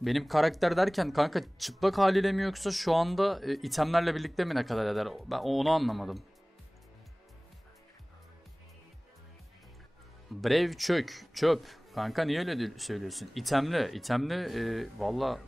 Benim karakter derken kanka çıplak haliyle mi yoksa şu anda e, itemlerle birlikte mi ne kadar eder? Ben onu anlamadım. Brave çök, çöp. Kanka niye öyle söylüyorsun? İtemli, itemli e, valla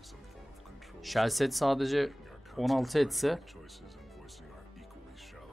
Shellset sadece 16 etse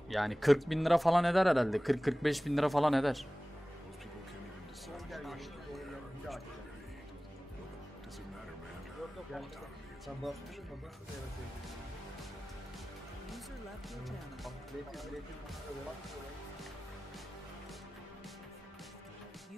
yani 40 bin lira falan eder herhalde. 40-45 bin lira falan eder. Sen mı? User left your channel.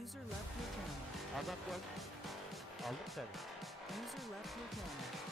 User left your channel. Adam yok. Aldım seni. User left your channel.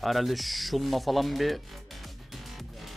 Herhalde şununla falan bir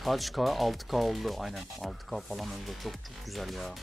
kaç K? 6K oldu. Aynen 6K falan oldu. Çok çok güzel ya.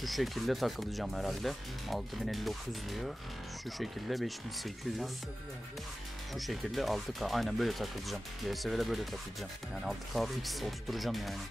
Şu şekilde takılacağım herhalde. 6059 diyor. Şu şekilde 5800. Şu şekilde 6K. Aynen böyle takılacağım. DSV'de böyle takılacağım. Yani 6K fix oturtacağım yani.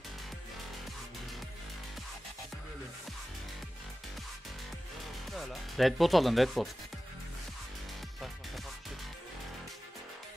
Ne lan? Red bot alın red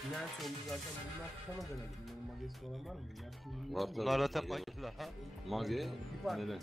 Final oldu zaten bunlar herhalde. Bunların magesi falan var mı? Bunlar Var bilmiyorum. Bunlar zaten magiler ha. Mage, Bir parti. mele.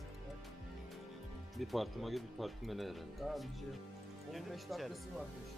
Bir parti mage, bir parti mele herhalde. Tamam bir şey. yok. 15 içeri. dakikası varmış.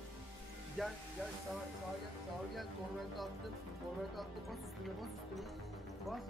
Gel gel sağ sağ gel sağ gel torment attım. Torment attım bas üstüne bas üstüne. Bas.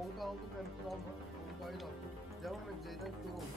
Onka aldım ben bütün alma. Onkayı da attım. Devam et Z'den kör oldu.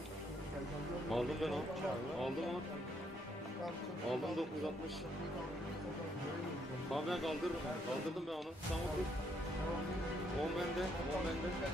Aldım ben onu. Aldım Aldım tamam. 960. Çok iyi kaldı. Göremiyorum şu an. Tamam ben kaldırırım. Kaldırdım ben onu. Dur. Tamam, 10 bende, 10 bende.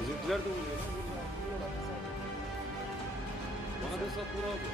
Bizimkiler de vuruyor lan. Bana da sap vur abi.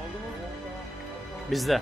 Aldım onu. Bizde.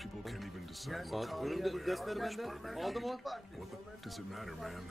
People can't even decide Saat önümde dersler bende. Aldım onu. what does it matter, man?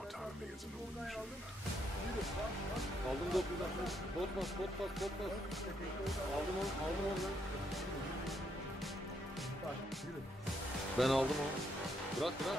Autonomy is an illusion. Aldım 960. Bot bas, bot bas, bot bas. Aldım onu, aldım onu ben. Aldım onu. Bırak bırak.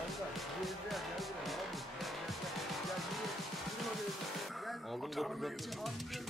Aldım Autonomy 960. is an illusion.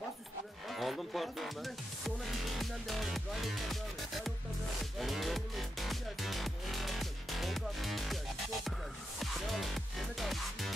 Bas üstüne, bas Aldım üstüne. Sonra bir. Gayretten devam et. Devam et. Devam et.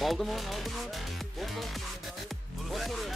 Aldım onu, aldım onu. An illusion.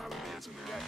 Gel, denizini yap.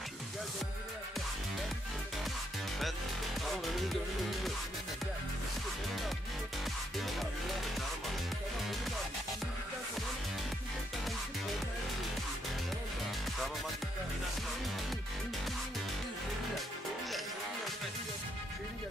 Gel. Tamam önümüzde, önümüzde, önümüzde.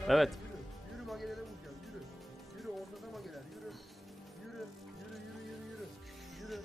Evet. Yürü, yürü magelere vuracağım, yürü. Yürü ortada mageler, yürü. Yürü, yürü, yürü, yürü, yürü. Yürü,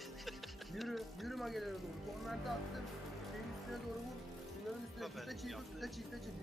yürü, yürü magelere doğru. Konverte attım. Şeyin üstüne doğru vur. Şunların üstüne, üstte çift, üstte çift, üstte çift.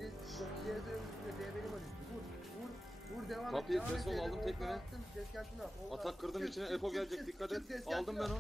Diğerinin üstüne, DB'nin var üstüne. Vur, vur, vur, devam et. Kapıyı devam et, aldım Volkan. Atak kırdım içine, Eko gelecek, dikkat et. Aldım ben onu.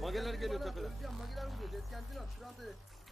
Mageler geliyor tepeden. Mageler vuruyor, deskentini at, Fırat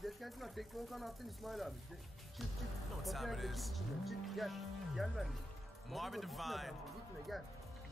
Deskentini at, tekme Volkan attın İsmail abi. De- Çık, çık. Kapıyı aç, çık içinden, çık, gel. Gel benimle. Marvin Divine. Gitme gel.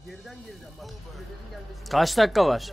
Geriden geriden bak. Kulelerin gelmesine. Kaç dakika var?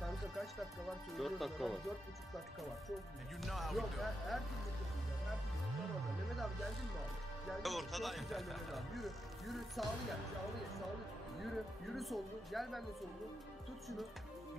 Kanka kaç dakika var söylüyorum. Dört dakika sana. var. Dört buçuk dakika var. Çok iyi. Yok her, her türlü tutacağım. Her türlü tutacağım. Mehmet abi geldin mi abi? Geldin. Ortadayım. Çok güzel Mehmet abi. Yürü. Yürü sağlı gel. Sağlı gel. Sağlı. Yürü. Yürü sollu. Gel ben de sollu. Tut şunu.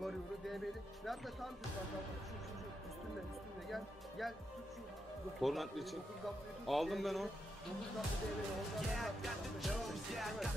Varıyordu. DB'li. Ve hatta tam tut bak. bak. Şu şu şu. Üstünde üstünde gel. Gel. Tut şu. Dokuz için. dokuz dakikayı tut. Aldım ben o. Dokuz dakika DB'li. Ondan ben attım. Devam et.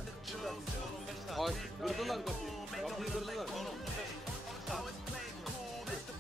Devam et. Ay kırdılar kapıyı. Kapıyı kırdılar.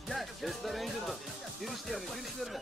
Gel. Esler Angel'da. Girişlerine, girişlerine.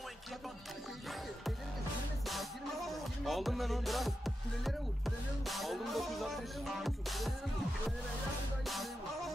Aldım ben onu, bırak. Kulelere vur, kulelere vur. Aldım 960. Kulelere vur, kulelere ayağını da kuleye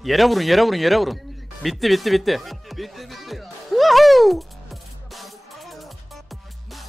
vur. Yere vurun yere vurun yere vurun. Bitti bitti bitti. Bitti bitti.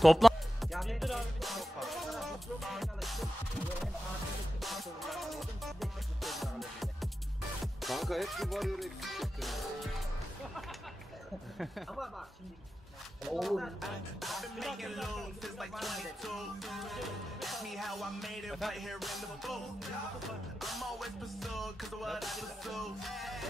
Toplam Kanka hep bir varıyor eksik çekti. Ama bak şimdi how I made it right here in the booth. I'm always pursued because of what I pursue.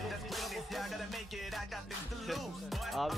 That's yeah, I gotta make it, I got things to lose. Boy,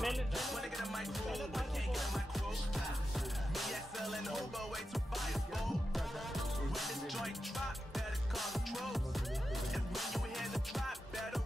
get in my crew, I can't get in my crew. Me, and Uber way too. When this joint drop, better call the. And when you hear the drop, better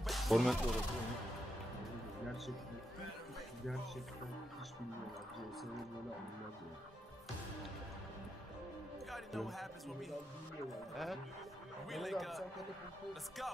Let's go.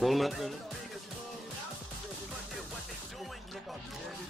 Formatlı önü.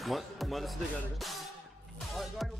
Ma Malisi de geldi. Hayır, hayır,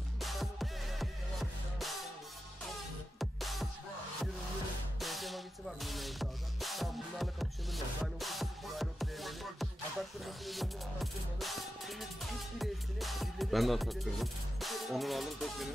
Ben de atak kırdım. Onur aldım tekmeni.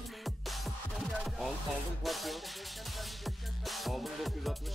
Al, aldım Papyon. Aldım 960.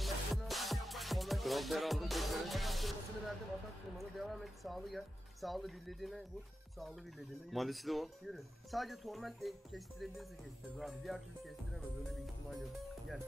Kral Ter aldım. Atak kırmasını verdim, atak kırmalı. Devam et, sağlı gel. Sağlı birlediğine vur. Sağlı birlediğine yürü. Malisi de on. Yürü. Sadece torment de kestirebilirse kestiririz abi. Diğer türlü kestiremez. Öyle bir ihtimal yok. Gel.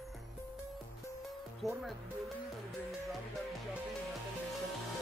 Torment gördüğünüz üzerinizde abi. Ben bir şey yapayım zaten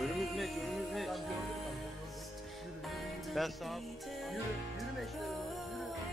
Önümüz ne? Önümüz ne? Ben gördüm kanka, gördüm. Yürü, yürü, yürü. Ben sağ Yürü, yürü meşlerine.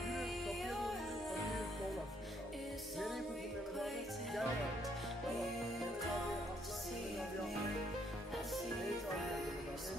Yürü, yürü. Kapıya doğru yürü. Kapıyı sol at. Nereye kurdun Mehmet abi? Gel abi. Tamam. Mehmet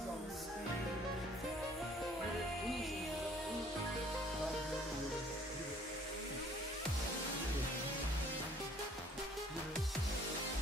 abi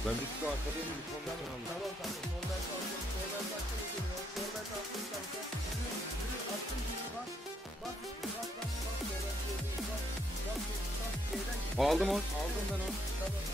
Ben bir tık arkadayım. Bir Tamam, aldım. tamam kalkın. Normal kalkın. geliyor. Normal kalkın kanka. Yürü, yürü. Attın şimdi bak. Bak, bak, bak, bak. Normal gördüğün bak. Bak, bak. Şeyden git. Aldım on. Aldım ben on. Tamam.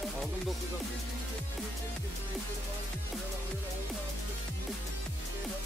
Tamam. Aldım 960. Birisini çek, birisini çek, birisini falan çek. Oyala, oyala, oyala, attın. Yürü. Şey bak.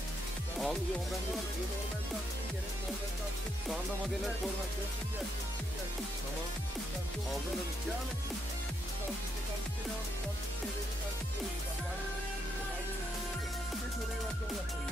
Tamam. Aldım. Yo ben de tutuyorum. normal kalktın gene. Normal kalktın. Şu anda gel, gel. Tamam. Tamam, Aldım ben. Devam et.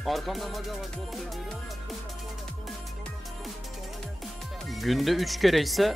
Arkamda maga var. Bot. Günde 3 kere ise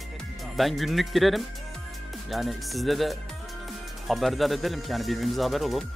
ben günlük girerim. Yani sizde de haberdar edelim ki yani birbirimize haber olalım.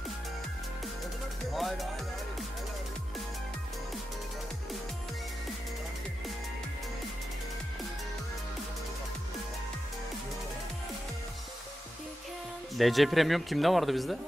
DC Premium kimde vardı bizde?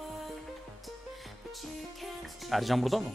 Ercan burada mı?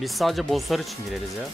Biz sadece bosslar için gireriz ya.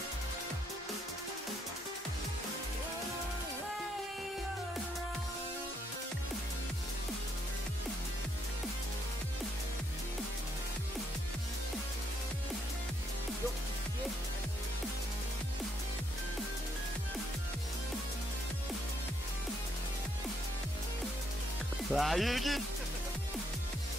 Hayır git.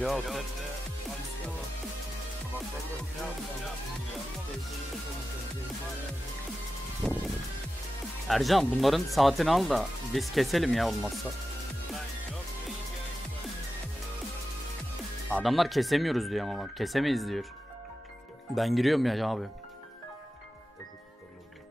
Yok Ercan bunların saatini al da biz keselim ya olmazsa. Adamlar kesemiyoruz diyor ama bak kesemeyiz diyor. Ben giriyorum ya abi.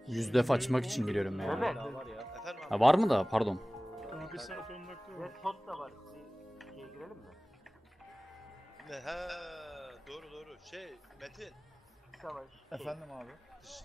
Yüz defa açmak için giriyorum ya. Ha, var mı da pardon. Ne he doğru doğru şey Metin Savaş. Efendim abi.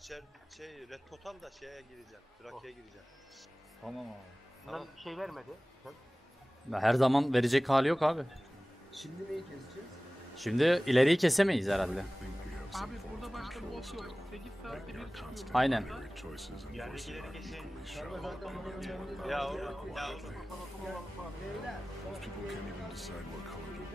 Şey, şey Red Total da şeye gireceğim. Trakya'ya gireceğim. Tamam abi. Bundan bir şey vermedi. Ya Her zaman verecek hali yok abi. Şimdi neyi keseceğiz? Şimdi ileriyi kesemeyiz herhalde. Abi burada başka bot yok. 8 saatte bir çıkıyor. Aynen. Ya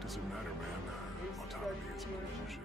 Does it matter, man? Uh, autonomy is an illusion.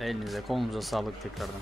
Elinize kolunuza sağlık tekrardan.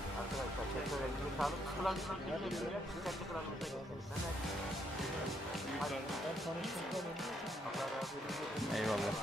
Eyvallah.